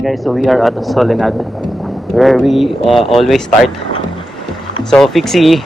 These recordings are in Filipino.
Guys, so we are at Solenad where we uh, always start. So, Fixie,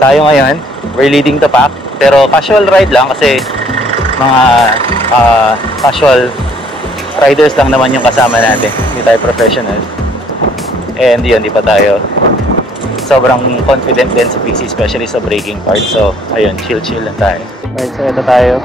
tayo ngayon. We're leading the pack. Pero casual ride lang kasi mga uh, casual riders lang naman yung kasama natin. Hindi tayo professional. And yun, di pa tayo sobrang confident din sa PC, especially sa braking part. So, ayun, chill-chill lang tayo. Right, so ito tayo.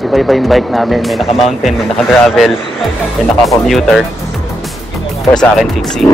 Iba-iba yung bike namin. May naka-mountain, may naka-gravel, may naka-commuter. For sa akin, fixie.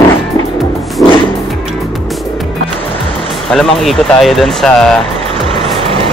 Malamang ikot tayo dun sa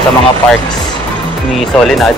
sa mga parks ni Solinad,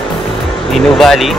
Inu Valley.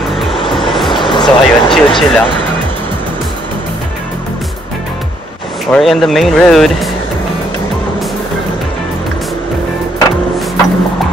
So ayun, chill-chill lang. We're in the main road.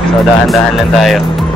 So dahan-dahan lang tayo.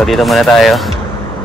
So dito muna tayo.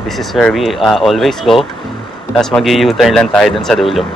This is where we uh, always go. Tapos mag-u-turn lang tayo dun sa dulo.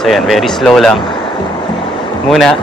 So yan, very slow lang. Muna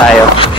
tayo.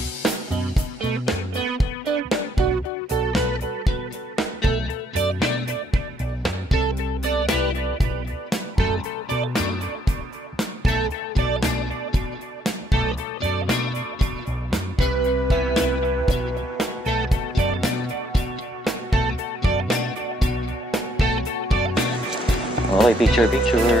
Okay, picture, picture.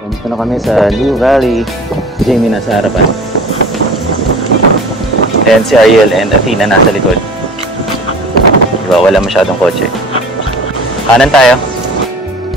Nandito na kami sa New Valley. Jamie nasa harapan. And si Ariel and Athena nasa likod. Diba, wala masyadong kotse. Kanan tayo.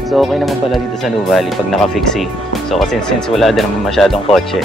So, okay naman pala dito sa New Valley pag naka-fixie. So, kasi since wala din naman masyadong kotse,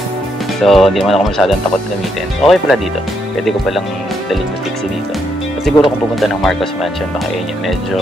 so hindi naman ako masyadong takot gamitin. Okay pala dito. Pwede ko palang dalhin yung fixie dito. At siguro kung pupunta ng Marcos Mansion, baka yun yung medyo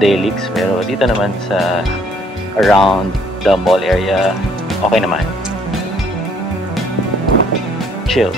delix. Pero dito naman sa around the mall area, okay naman. Chill.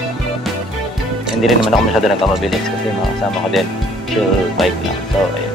Hindi rin naman ako masyado nagkamabilis kasi makasama ko din. Chill bike lang. So, ayun.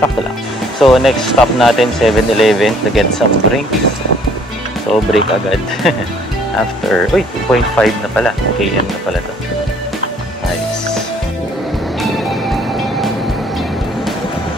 Sakto lang. So, next stop natin, 7-Eleven to get some drinks. So, break agad. After, uy, 2.5 na pala. KM na pala to. Nice.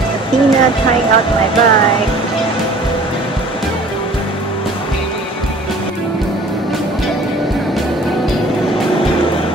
Athena trying out my bike.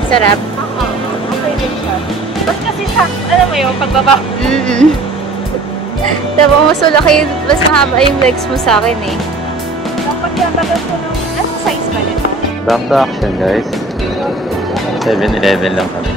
Sarap. Oo, okay din siya. Ba't kasi sa, alam mo yun, pagbaba, Mm-mm. Diba, mas malaki, mas mahaba yung legs mo sa akin eh. Dapat yabagan ko ng, anong size ba nito? Back to action, guys. 7-Eleven lang kami.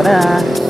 Ito.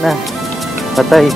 Na. Patay.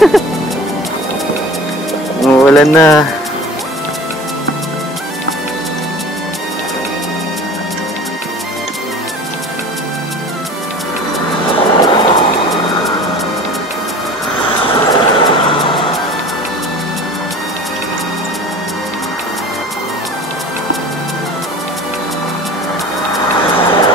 Wala na.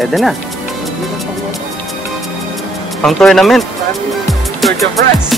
Pwede na. Pang tournament. Tour de France.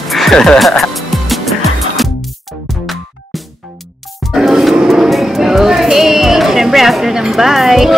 Okay, syempre after ng bike,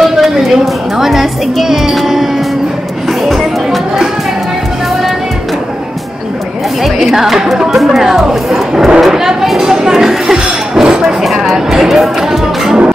Nonas again. Ay, now. now. Po si Ate.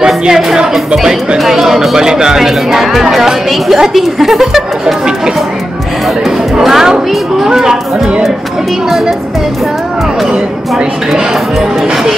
One year mo ng pagbabike, ano, nabalitaan na lang. to. Thank you, Atina. wow, baby! Ano yan? Ito yung Nola Special. Face cream? Hindi.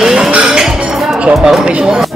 Shop out, may shop.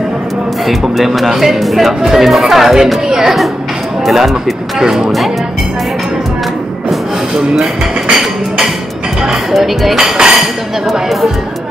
Ito yung problema namin. Hindi kami makakain. Kailangan mapipicture muna. Ito na. Sorry guys, gutom na ba kayo?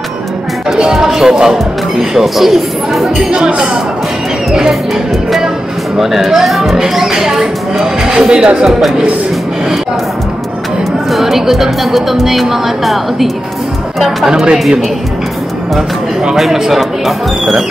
Out. Yung shop out. Cheese! Monas. Ito ba yung lasang panis? Sorry, gutom na gutom na yung mga tao dito. Anong review mo? Ah, okay, masarap lang. Sarap?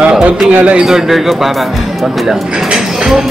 Ah, konti nga lang in-order ko para Konti lang.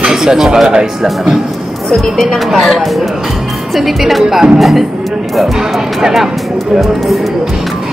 Isa tsaka ice lang naman. Sulitin ng bawal. Sulitin ng bawal. Ikaw. Sarap.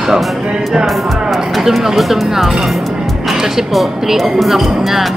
Ikaw. Gutom na gutom na ako. Kasi po, 3 o'clock na.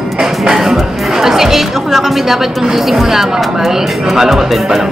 Kasi 8 o'clock kami dapat kung sisimula mag-bike. Akala ko 10 pa lang.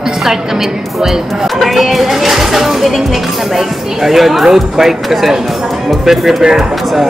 Nag-start kami 12. Ariel, ano yung gusto mong biling next na bike? Ayun, road bike kasi ano, magpe-prepare pa sa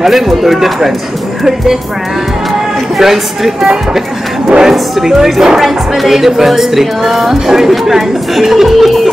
Malay mo, Tour de France. Tour de France. France Street. France Street. Tour de France pala yung goal nyo. Tour de France Street.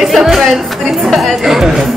Doon kayo sa France Street sa ano.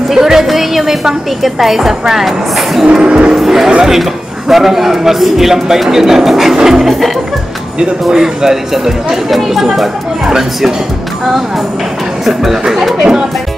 Siguraduhin nyo may pang ticket tayo sa France. Parang, iba, parang mas ilang bike yun ah. Di totoo yung galing sa Doña Trinidad Kusubat. France yun. Oo nga. Malaki. Ano may mga